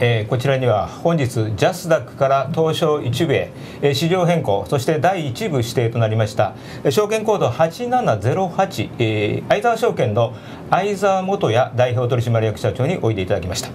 えー、こちらには本日ジャスダックから東証一部へ、えー、市場変更そして第一部指定となりました証券コード8708、えー、相沢証券の相沢元也代表取締役社長においでいただきました。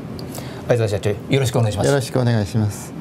相沢社長よろしくお願いします。よろしくお願いします。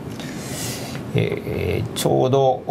えー、ちょうど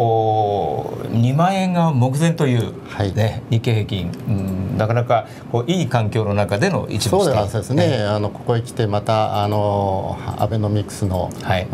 2万円が目前という、はい。ね、日経平均、うん、なかなかこういい環境の中での一部そうですね、ね、あのここへ来てまたあのアベノミクスの、はい、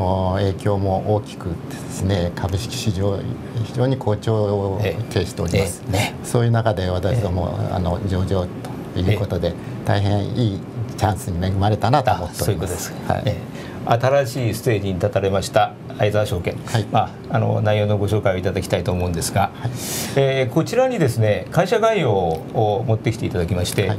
影響も大きくですね株式市場非常に好調を呈しております、ね、そういう中で私ども、あの上場ということで大変いいチャンスに恵まれたなと思っております。そういうことです、はい新しいステージに立たれました相沢証券、はい、まあ、あの内容のご紹介をいただきたいと思うんですが、はい、えー、こちらにですね会社概要を持ってきていただきまして、はい、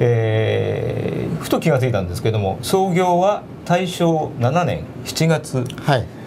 えー、ふと気が付いたんですけども創業は大正7年7月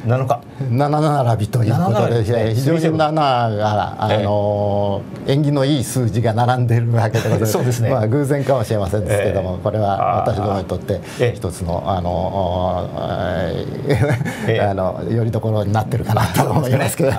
7日、七並びということで非常に7があの、縁起のいい数字が並んでいるわけでございます。そうですね、まあ、偶然かもしれませんですけども、これは私どもにとって一つのあの、あの よりどころになってるかなと思いますけど、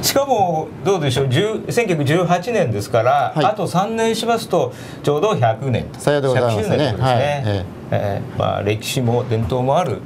しかもどうでしょう1918年ですから、あと3年しますとちょうど100年さようでございますね。はいえーまあ、歴史も伝統もある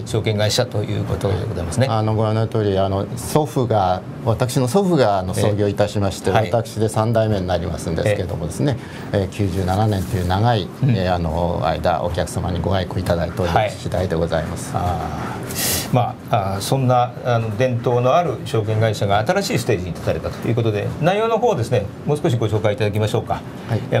証券会社ということでございますね。あのご覧の通りあり祖父が私の祖父があの創業いたしまして、えー、私で3代目になりますんですけれどもですね、えー、97年という長い、うん、えー、あの間お客様にご愛顧いただいております次第でございます。はいまあ、あそんなあの伝統のある証券会社が新しいステージに立たれたということで内容の方ですねもう少しご紹介いただきましょうか、はい、え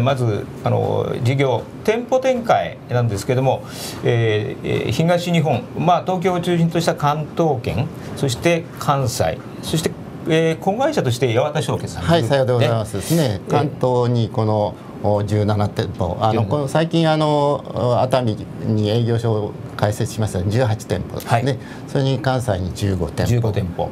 まずあの事業店舗展開なんですけども、えー、東日本、まあ、東京を中心とした関東圏そして関西そしてえー、子会社として八幡証券さんはいさようでございますですね、関東にこの17店舗。あのこの最近あの熱海に営業所を開設しました18店舗ですね、はい、それに関西に15店舗 ,15 店舗。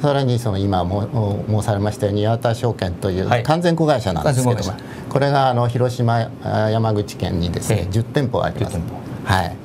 さらにその今も申されましたように八幡証券という完全子会社なんですけども、はい、これがあの広島山口県にですね、えー、10店舗あります。はい。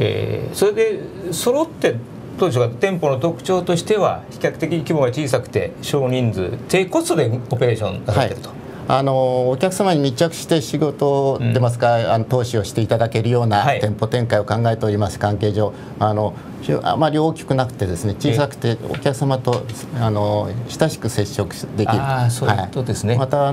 えー、それで揃ってどうでしょうか店舗の特徴としては比較的規模が小さくて少人数低コストでオペレーションなさってると。はいあのお客様に密着して仕事出ますか、うん、あの投資をしていただけるような店舗展開を考えております、関係上あのあまり大きくなくてですね小さくてお客様とあの親しく接触できるあそういうことですね、はい、またあ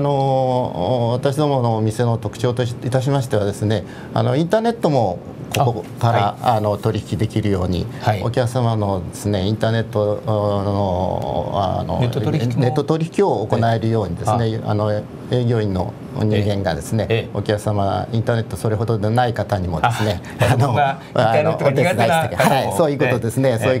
の私どものお店の特徴といたしましてはですねあのインターネットもここから、はい、あの取引できるように、はい、お客様のですねインターネットのあのネット取引を行えるようにですね、あ。の営業員の人間がですね、ええ、お客様インターネットそれほどでない方にもですねあのあのお手伝いしてはいそういうことですね、そういう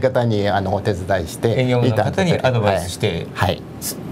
方にあのお手伝いして営業の方にアドバイスして、はい、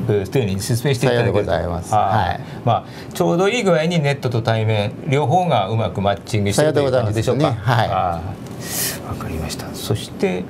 丁寧に説明していただけるございます。はい。まあちょうどいい具合にネットと対面両方がうまくマッチングしているという感じでしょうか。ね、はい。わかりました。そして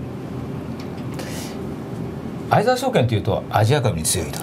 相沢証券というとアジア株に強いと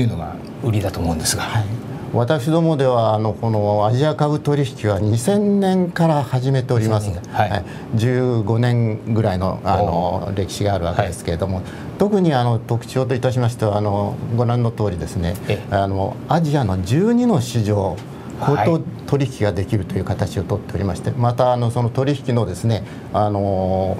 いうのが売りだと思うんですが。はい私どもではあのこのアジア株取引は2000年から始めております、はい。はい、15年ぐらいのあの歴史があるわけですけれども、はい、特にあの特徴といたしましてはあのご覧の通りですねあのアジアの12の市場口頭取引ができるという形をとっておりましてまたあのその取引のですねあの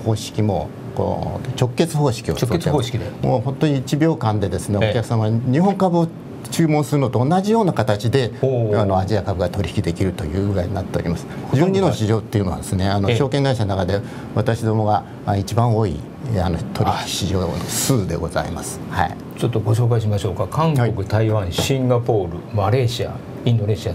方式もこう直結方式を直結方式で。もう本当に1秒間でですねお客様に日本株を注文するのと同じような形であのアジア株が取引できるという具合になっております。12の市場っていうのはですねあの証券会社の中で私どもが一番多いあの取引市場数でございます、はい、ちょっとご紹介しましょうか。韓国、はい、台湾シンガポールマレーシアインドネシア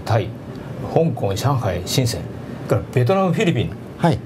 タイ香港上海深センからベトナムフィリピン。はい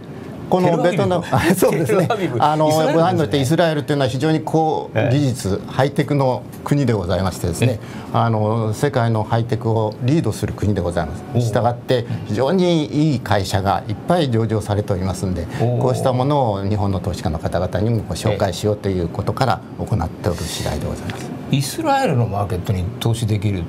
このベトナムそうですね。あのご覧のってイスラエルというのは非常に高技術、ハイテクの国でございましてですね。あの世界のハイテクをリードする国でございます。したがって非常にいい会社がいっぱい上場されておりますんでこうしたものを日本の投資家の方々にもご紹介しようということから行っておる次第でございます。イスラエルのマーケットに投資できる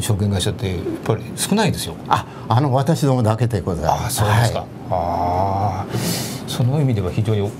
証券会社ってやっぱり少ないですよ。ああの私どもだけでございます。あそうですか、はい、ああその意味では非常に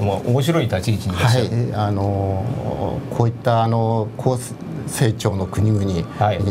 まあ、面白い立ち位置にはい、あのこういったあの高成長の国々に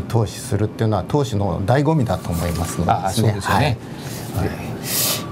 投資するっていうのは、投資の醍醐味だと思いますので、ね、あそうですよね、はい、はい、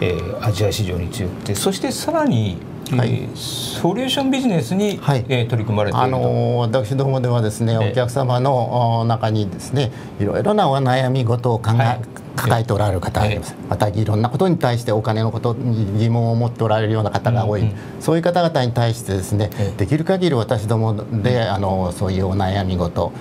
えー、アジア市場に強くてそしてさらにはい、ソリューションビジネスに、はい、えー、取り組まれているあの私どもではですね、お客様の中にですねいろいろなお悩み事を考え、はい、抱えておられる方ます、またいろんなことに対してお金のことに疑問を持っておられるような方が多い、そういう方々に対してですねできる限り私どもであのそういうお悩み事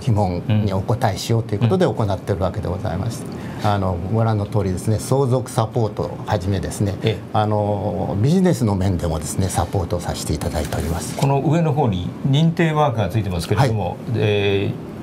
疑問にお答えしようということで行っているわけでございまして。あのご覧の通りですね相続サポートをはじめですねあのビジネスの面でもですねサポートさせていただいております。この上の方に認定マークがついてますけれども、はい、えー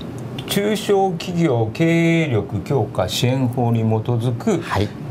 中小企業経営力強化支援法に基づく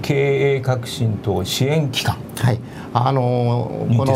経営革新等支援機関、はい、あのこの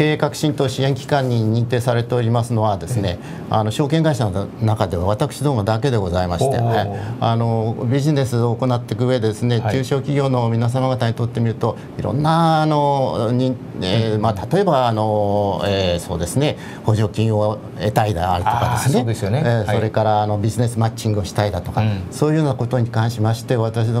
経営革新等支援機関に認定されておりますのはですね、あの証券会社の中では私どもだけでございまして、はい、あのビジネスを行っていく上でですね、はい、中小企業の皆様方にとってみるといろんなあのに、えー、まあ、例えばあの、えー、そうですね補助金を得たいであるとかですね。そすね、えー、それからあのビジネスマッチングをしたいだとか、そういうようなことに関しまして私ど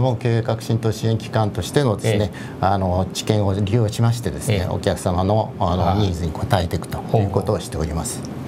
も経営革新等支援機関としてのですね、えー、あの知見を利用しましてですね、お客様のあのニーズに応えていくということをしております。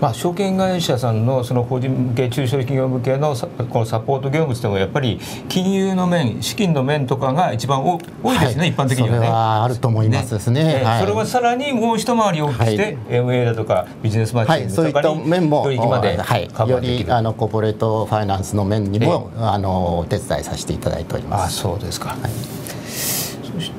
まあ、証券会社さんのその法人向け中小企業向けのこのサポート業務というのはやっぱり金融の面資金の面とかが一番多いですね、はい、一般的にはね。それはあると思いますですね。ねはい、それはさらにもう一回り大きくして、はい、MA だとかビジネスマッチングとかに、はい、そういった面もはい、よりあのコーポレートファイナンスの面にも、あのお手伝いさせていただいております。あそうですか、はい、そし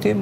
て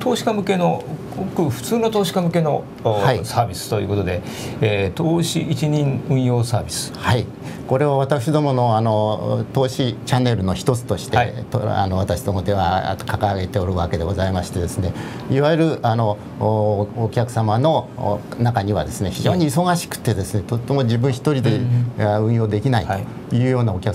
投資家向けのごく普通の投資家向けの、はい、サービスということで、えー、投資一人運用サービス。はい。これは私どものあの投資チャンネルの一つとして、はい、あの私どもでは掲げておるわけでございましてですねいわゆるあのお客様の中にはですね非常に忙しくてですねとっても自分一人で運用できない。というようなお客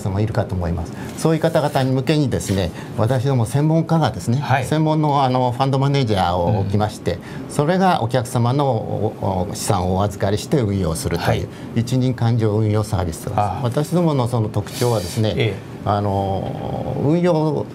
様もいるかと思います。そういう方々に向けにですね私ども専門家がですね、はい、専門のあのファンドマネージャーを置きまして、それがお客様の資産をお預かりして運用するという、一人勘定運用サービスです。私どものその特徴はですね、ええ、あの運用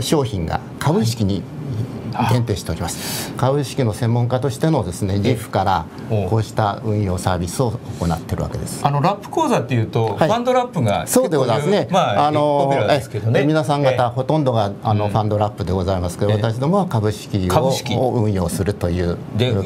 商品が株式に限定しております。株式の専門家としてのですね GIF からこうした運用サービスを行っているわけです。あのラップ講座っていうと、はい、ファンドラップがそうでございますね、まあ、あのね、皆さん方、ほとんどがあの、ファンドラップでございますけど、私どもは株式を運用するという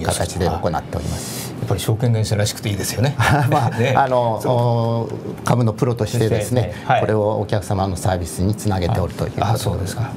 形で行っております。やっぱり証券会社らしくていいですよね。まあ、ね、あの株のプロとしてですね、はい、これをお客様のサービスにつなげておるというあそうですか。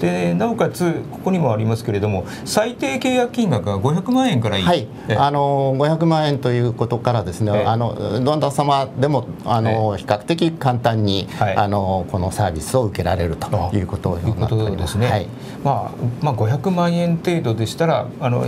でなおかつここにもありますけれども最低契約金額が500万円からいい、はい、あの500万円ということからですね、あのどなた様でもあの比較的簡単に、はい、あのこのサービスを受けられるというこということですね、はい、まあまあ、500万円程度でしたらあの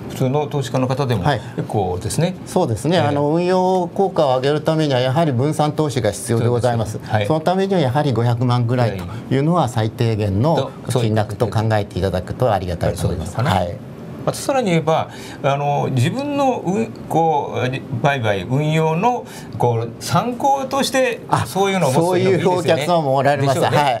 普通の投資家の方でも結構ですね、はい、そうですね、えー、あの運用効果を上げるためにはやはり分散投資が必要でございます、はい、そのためにはやはり500万ぐらいというのは最低限の金額と考えていただくとありがたいと思います。はいまたさらに言えばあの自分のうこう売買運用のこう参考としてそういうのを持つそういうお客様もおられます、ね、はい、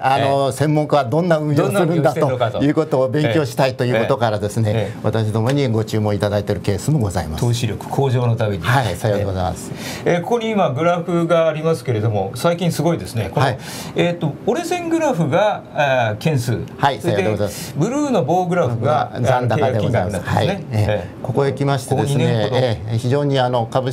あの、えー、専門家はどんな運用するんだということを勉強したいということからですね、えーえー、私どもにご注文いただいているケースもございます。投資力向上のために。はいさようでございます、えー、ここに今グラフがありますけれども最近すごいですね。はい、えっ、ー、と折れ線グラフがあ件数。はいさようでございます。ブルーの棒グラフが残高でございますます、はい、え。ー、ここへ来ましてですね、えー、非常にあの株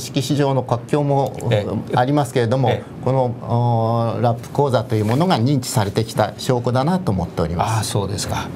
式市場の活況も、えー、ありますけれども、えー、このラップ講座というものが認知されてきた証拠だなと思っております。あそうですか。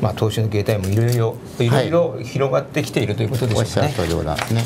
まあ投資の形態もいろいろいろいろ広がってきているということでしょうかね。おっしゃる通りでございますね。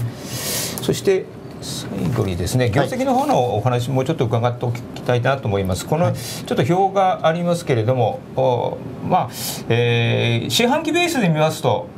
そして最後にですね業績の方のお話もちょっと伺っておきたいなと思います。このちょっと表がありますけれども、おまあ、えー、四半期ベースで見ますと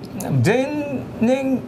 前年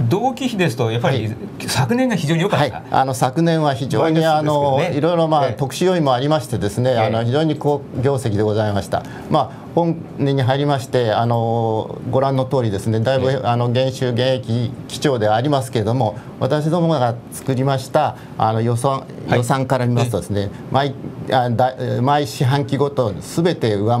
同期比ですとやっぱり、昨年が非常に良かった、はい、あの昨年は非常にあの、ね、いろいろまあ、特殊要因もありましてですね、あの非常に好業績でございました。まあ本年に入りましてあのご覧の通りですねだいぶ、あの減収減益基調ではありますけれども私どもが作りましたあの予算予算から見ますとですね、毎あだ毎四半期ごとすべて上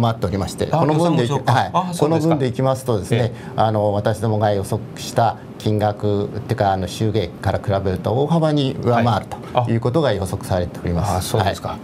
回っておりましてこの分ではい、この分でいきますとですね、あの私どもが予測した金額っていうかあの収益から比べると大幅に上回るということが予測されております。あそうですか、はい、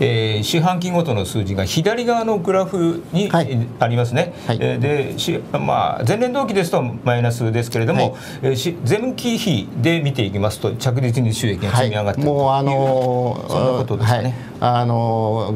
えー、四半期ごとの数字が左側のグラフに、はい、ありますね。はい、でし、まあ、前年同期ですとマイナスですけれども、はい、し前期比で見ていきますと着実に収益が積み上がっている、はい、もうあのそんなことですね。あの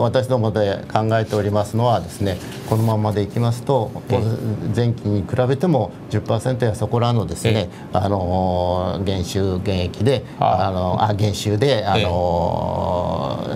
私どもで考えておりますのはですねこのままでいきますと前期に比べても10%やそこらのですねあの減収減益であのあ減収であの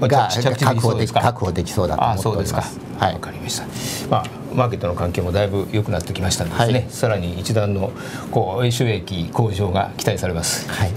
が確保でき確保できそうだと思っております。はい、わかりました。まあマーケットの環境もだいぶ良くなってきましたのでですね、はい、さらに一段のこう収益向上が期待されます。はい。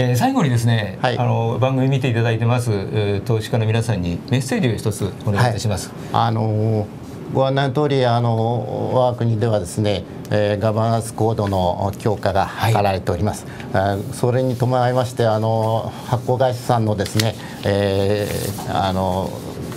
えー、最後にですね、はい、あの番組見ていただいてます、えー、投資家の皆さんにメッセージを一つお願いいたします。はい、あのご案内の通りあの我が国ではですね、えー、ガバナンスコードの強化が図られております。はい、それに伴いましてあの発行会社さんのですね、えー、あの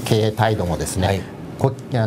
経営態度もですね、はい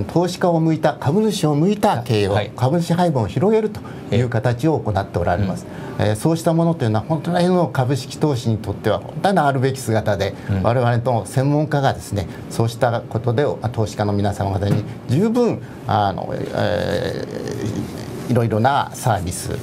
投資家を向いた株主を向いた経営を、はい、株主配分を広げるという形を行っておられます、うん、えー、そうしたものというのは本当にの株式投資にとっては本当にあるべき姿で、うん、我々の専門家がですねそうしたことで投資家の皆様方に十分あの、えーいろいろなサービス、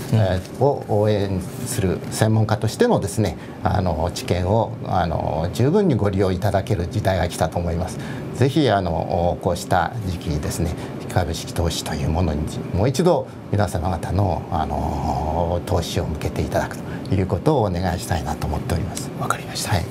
を応援する専門家としてのですねあの知見をあの十分にご利用いただける時代が来たと思います。ぜひあのこうした時期にですね株式投資というものにもう一度皆様方のあの投資を向けていただくということをお願いしたいなと思っております。わかりました。はい。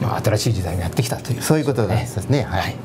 まあ新しい時代がやってきたという、ね、そういうことですね。はい。はい、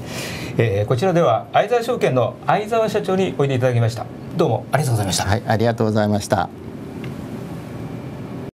えー、こちらでは相沢証券の相沢社長においでいただきました。どうもありがとうございました。はい、ありがとうございました。